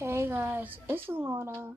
Hey guys, it's Alana,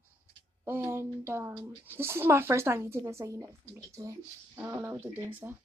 and um, this is my first time YouTubing, so you know I'm new to it. I don't know what to do stuff.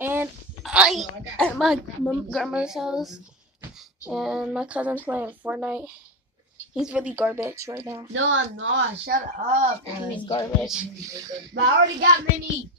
And I at my grandma's house, and my cousin's playing Fortnite. He's really garbage right now. No, I'm not. Shut up. He's garbage. But I already got mini.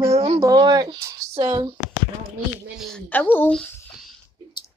But I'm bored, so I don't need mini. I will.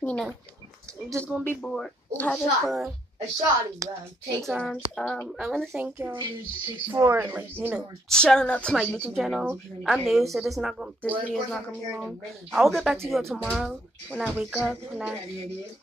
You know, I'm just gonna be bored, Ooh, having shot. fun. A shotty, bro. Take. Sometimes, um, I want to thank y'all for like you know shouting out to my YouTube channel. I'm new, so this is not gonna This video is not gonna be long. I'll get back to you tomorrow when I wake up and I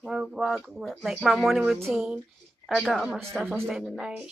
will vlog like my morning routine. I got all my stuff on stay tonight.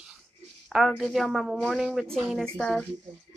I'll give y'all my morning routine and stuff,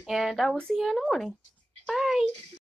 and I will see you in the morning. Bye.